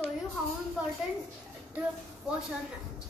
show you how important to wash hands.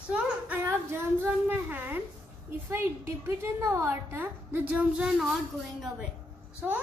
So I have germs on my hand. If I dip it in the water, the germs are not going away. So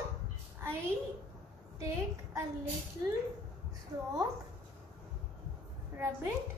I take a little soap, rub it,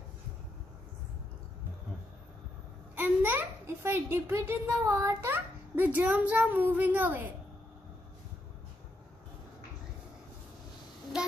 and then if I dip it in the water, the germs are moving away.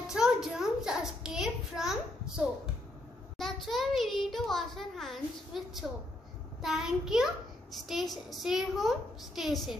That's how germs escape from soap. That's why we need to wash our hands with soap. Thank you. Stay, stay home, stay safe.